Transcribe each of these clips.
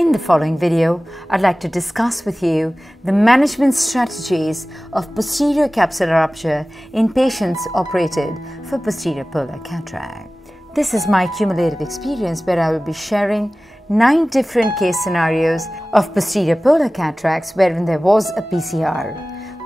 In the following video, I'd like to discuss with you the management strategies of posterior capsular rupture in patients operated for posterior polar cataract. This is my cumulative experience where I will be sharing nine different case scenarios of posterior polar cataracts wherein there was a PCR.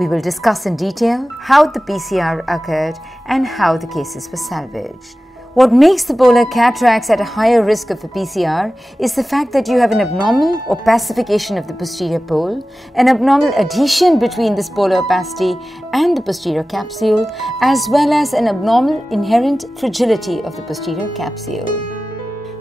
We will discuss in detail how the PCR occurred and how the cases were salvaged. What makes the polar cataracts at a higher risk of a PCR is the fact that you have an abnormal opacification of the posterior pole, an abnormal adhesion between this polar opacity and the posterior capsule, as well as an abnormal inherent fragility of the posterior capsule.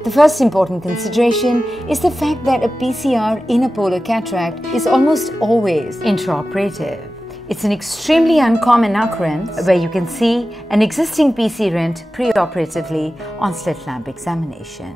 The first important consideration is the fact that a PCR in a polar cataract is almost always intraoperative. It's an extremely uncommon occurrence where you can see an existing PC rent preoperatively on slit lamp examination.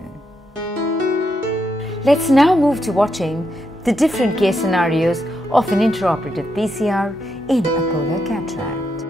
Let's now move to watching the different case scenarios of an intraoperative PCR in a polar cataract.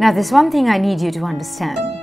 Now there's one thing I need you to understand.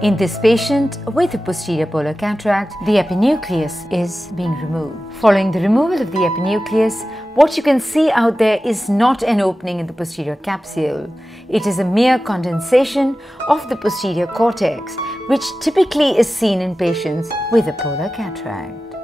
In this patient with a posterior polar cataract, the epinucleus is being removed. Following the removal of the epinucleus, what you can see out there is not an opening in the posterior capsule. It is a mere condensation of the posterior cortex, which typically is seen in patients with a polar cataract.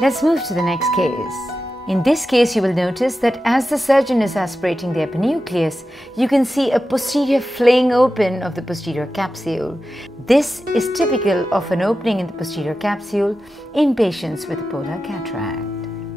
Let's move to the next case. In this case, you will notice that as the surgeon is aspirating the epinucleus, you can see a posterior flaying open of the posterior capsule. This is typical of an opening in the posterior capsule in patients with a polar cataract.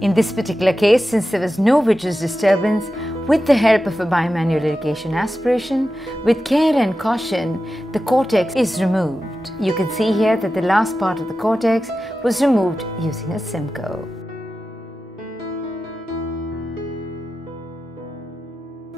In this particular case, since there was no vitreous disturbance, with the help of a bimanual irrigation aspiration, with care and caution, the cortex is removed. You can see here that the last part of the cortex was removed using a Simcoe.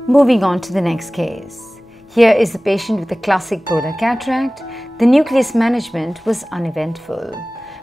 Moving on to the next case. Here is the patient with a classic polar cataract. The nucleus management was uneventful.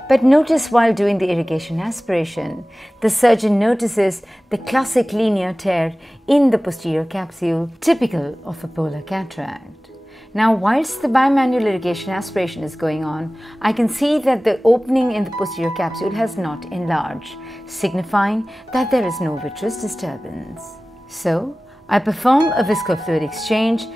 But notice while doing the irrigation aspiration, the surgeon notices the classic linear tear in the posterior capsule, typical of a polar cataract. Now, whilst the bimanual irrigation aspiration is going on, I can see that the opening in the posterior capsule has not enlarged, signifying that there is no vitreous disturbance. So, I perform a viscofluid exchange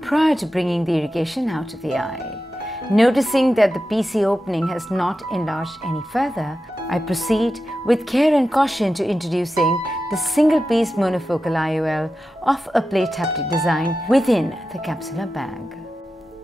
prior to bringing the irrigation out of the eye. Noticing that the PC opening has not enlarged any further, I proceed with care and caution to introducing the single-piece monofocal IOL of a plate haptic design within the capsular bag.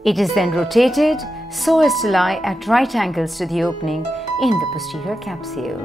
It is then rotated so as to lie at right angles to the opening in the posterior capsule.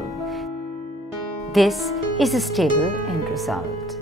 This is a stable end result.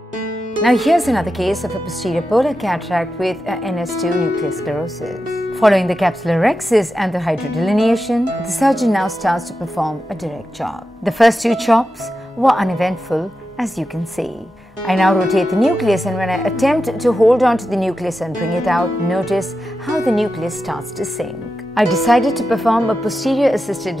Now here's another case of a posterior polar cataract with uh, NS2 nuclear sclerosis. Following the capsulorhexis and the hydrodelineation, the surgeon now starts to perform a direct chop. The first two chops were uneventful as you can see. I now rotate the nucleus and when I attempt to hold on to the nucleus and bring it out, notice how the nucleus starts to sink. I decided to perform a posterior assisted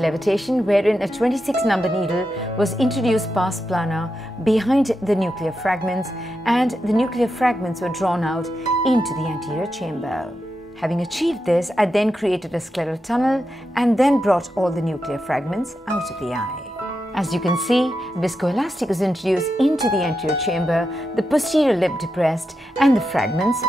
levitation wherein a 26 number needle was introduced pars plana behind the nuclear fragments and the nuclear fragments were drawn out into the anterior chamber. Having achieved this, I then created a scleral tunnel and then brought all the nuclear fragments out of the eye. As you can see, viscoelastic is introduced into the anterior chamber, the posterior lip depressed and the fragments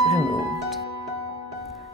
removed.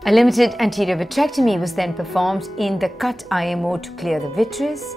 A limited anterior vitrectomy was then performed in the cut IMO to clear the vitreous,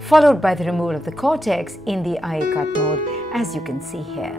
followed by the removal of the cortex in the IA cut mode as you can see here.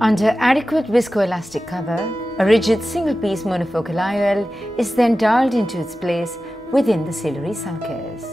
Under adequate viscoelastic cover, a rigid single-piece monofocal IOL is then dialed into its place within the ciliary sulcus.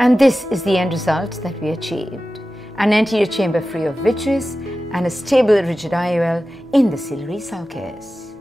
And this is the end result that we achieved an anterior chamber free of vitreous, and a stable rigid IOL in the ciliary sulcus.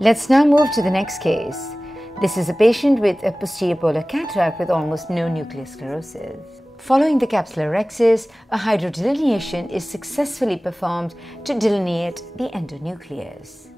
Let's now move to the next case. This is a patient with a posterior polar cataract with almost no nuclear sclerosis. Following the capsulorhexis, a hydrodelineation is successfully performed to delineate the endonucleus.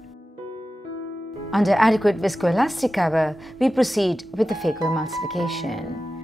Under adequate viscoelastic cover, we proceed with the phacoemulsification.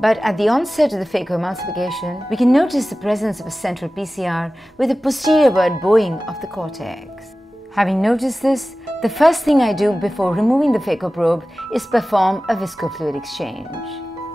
But at the onset of the phacoemulsification, we can notice the presence of a central PCR with a posterior word bowing of the cortex. Having noticed this, the first thing I do before removing the phaco probe is perform a viscofluid exchange.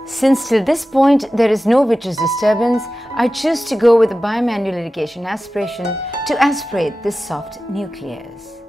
Since till this point there is no vitreous disturbance, I choose to go with a bimanual irrigation aspiration to aspirate this soft nucleus.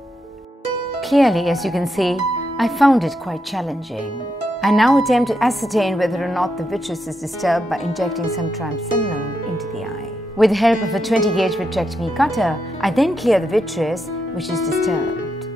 Clearly, as you can see, I found it quite challenging. I now attempt to ascertain whether or not the vitreous is disturbed by injecting some triamcinolone into the eye. With the help of a 20 gauge vitrectomy cutter, I then clear the vitreous which is disturbed.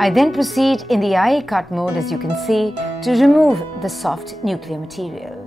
I then proceed in the IA cut mode as you can see to remove the soft nuclear material.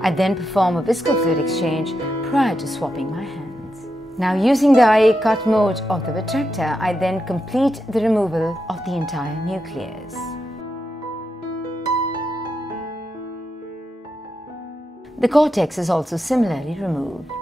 I then perform a viscofluid exchange prior to swapping my hands. Now using the IA cut mode of the vitrector, I then complete the removal of the entire nucleus. The cortex is also similarly removed.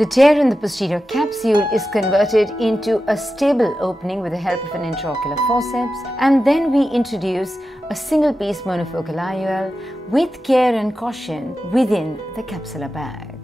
The tear in the posterior capsule is converted into a stable opening with the help of an intraocular forceps and then we introduce a single piece monofocal IOL with care and caution within the capsular bag.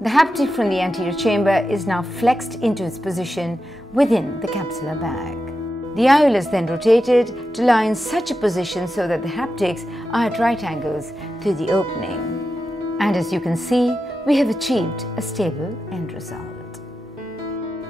The haptic from the anterior chamber is now flexed into its position within the capsular bag. The IOL is then rotated to lie in such a position so that the haptics are at right angles to the opening. And as you can see, we have achieved a stable end result.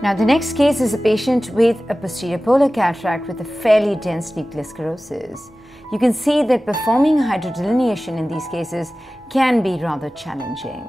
Now the next case is a patient with a posterior polar cataract with a fairly dense nuclear sclerosis. You can see that performing hydrodelineation in these cases can be rather challenging.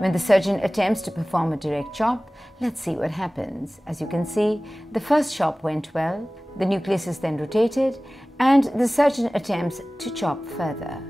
When the surgeon attempts to perform a direct chop, let's see what happens. As you can see, the first chop went well, the nucleus is then rotated, and the surgeon attempts to chop further.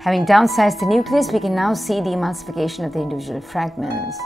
Having downsized the nucleus, we can now see the emulsification of the individual fragments.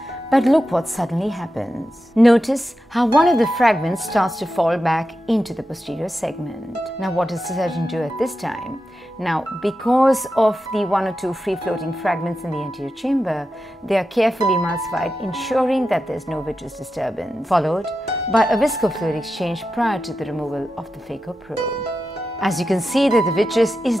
But look what suddenly happens. Notice how one of the fragments starts to fall back into the posterior segment. Now what does the surgeon do at this time? Now because of the one or two free-floating fragments in the anterior chamber, they are carefully emulsified ensuring that there is no vitreous disturbance, followed by a viscofluid exchange prior to the removal of the phaco probe. As you can see that the vitreous is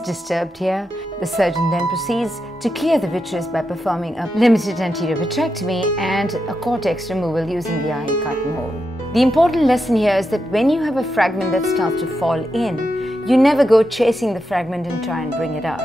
disturbed here, the surgeon then proceeds to clear the vitreous by performing a limited anterior vitrectomy and a cortex removal using the IA cut mode. The important lesson here is that when you have a fragment that starts to fall in, you never go chasing the fragment and try and bring it up.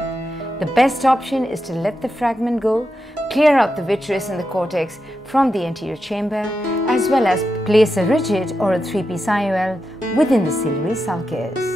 The best option is to let the fragment go, clear out the vitreous and the cortex from the anterior chamber, as well as place a rigid or a three-piece IOL within the ciliary sulcus.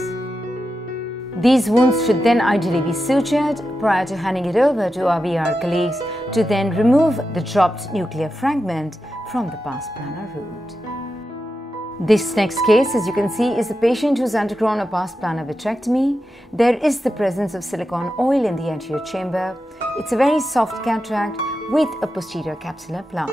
These wounds should then ideally be sutured prior to handing it over to our VR colleagues to then remove the dropped nuclear fragment from the pars plana route. This next case, as you can see, is a patient who's undergone a pars plana vitrectomy. There is the presence of silicone oil in the anterior chamber. It's a very soft cataract with a posterior capsular plaque.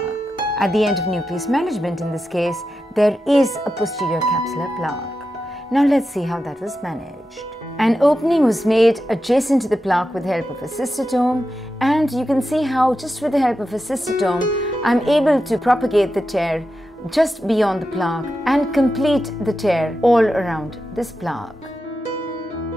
At the end of nucleus management in this case, there is a posterior capsular plaque. Now let's see how that was managed. An opening was made adjacent to the plaque with the help of a cystotome and you can see how just with the help of a cystotome I'm able to propagate the tear just beyond the plaque and complete the tear all around this plaque.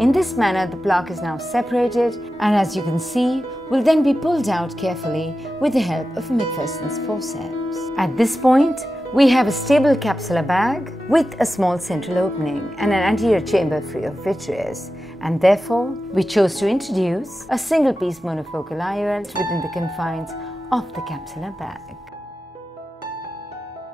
In this manner the plaque is now separated and as you can see will then be pulled out carefully with the help of McPherson's forceps. At this point we have a stable capsular bag with a small central opening and an anterior chamber free of vitreous and therefore we chose to introduce a single piece monofocal IOL within the confines of the capsular bag.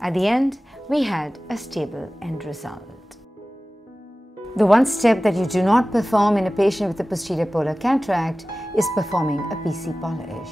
At the end, we had a stable end result. The one step that you do not perform in a patient with a posterior polar cataract is performing a PC polish.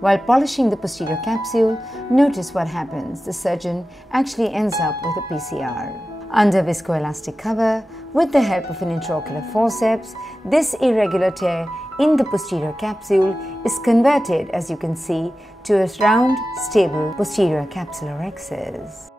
While polishing the posterior capsule, notice what happens. The surgeon actually ends up with a PCR. Under viscoelastic cover, with the help of an intraocular forceps, this irregular tear in the posterior capsule is converted, as you can see, to a round, stable posterior capsulorhexis.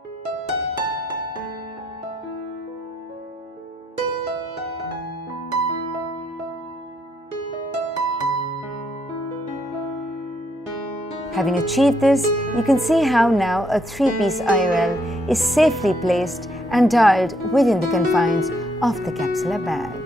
Having achieved this, you can see how now a three-piece IOL is safely placed and dialed within the confines of the capsular bag.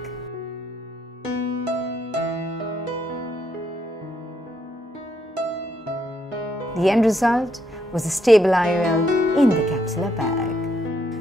The end result was a stable IOL in the capsular bag.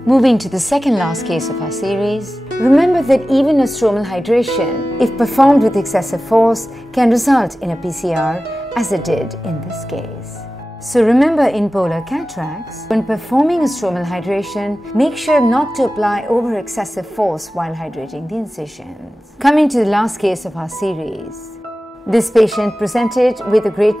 Moving to the second last case of our series, remember that even a stromal hydration, if performed with excessive force, can result in a PCR as it did in this case. So remember in polar cataracts, when performing a stromal hydration, make sure not to apply over excessive force while hydrating the incisions. Coming to the last case of our series. This patient presented with a grade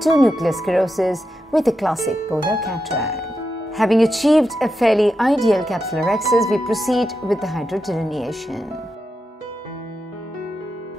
2 nuclear sclerosis with a classic polar cataract. Having achieved a fairly ideal capsulorhexis, we proceed with the hydrodelineation.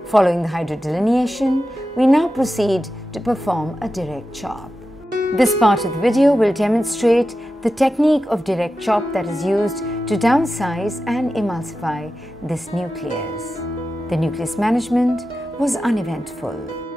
Following the hydrodelineation, we now proceed to perform a direct chop. This part of the video will demonstrate the technique of direct chop that is used to downsize and emulsify this nucleus. The nucleus management was uneventful.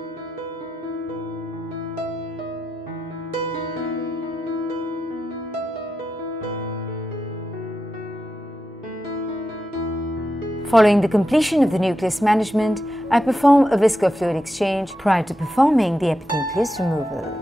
Following the completion of the nucleus management, I perform a viscofluid exchange prior to performing the epinucleus removal.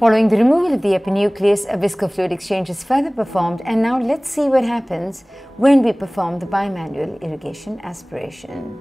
Following the removal of the epinucleus, a viscofluid exchange is further performed and now let's see what happens when we perform the bimanual irrigation aspiration.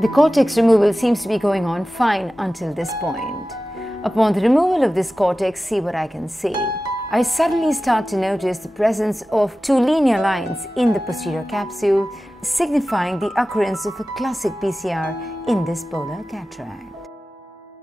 The cortex removal seems to be going on fine until this point. Upon the removal of this cortex, see what I can see. I suddenly start to notice the presence of two linear lines in the posterior capsule, signifying the occurrence of a classic PCR in this polar cataract.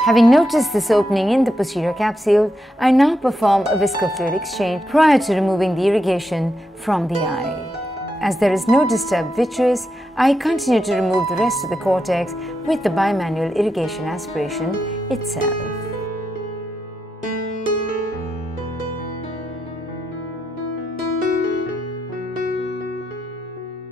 Having noticed this opening in the posterior capsule, I now perform a viscofluid exchange prior to removing the irrigation from the eye. As there is no disturbed vitreous, I continue to remove the rest of the cortex with the bimanual irrigation aspiration itself.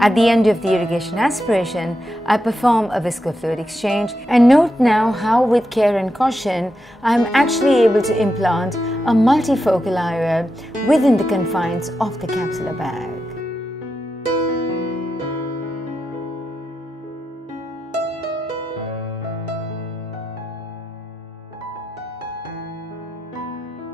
At the end of the irrigation aspiration, I perform a viscofluid exchange and note now how with care and caution, I am actually able to implant a multifocal IOL within the confines of the capsular bag.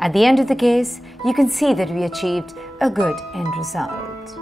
At the end of the case, you can see that we achieved a good end result.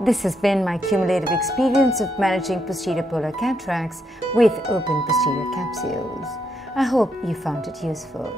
This has been my cumulative experience of managing posterior polar cataracts with open posterior capsules. I hope you found it useful.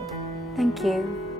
Thank you.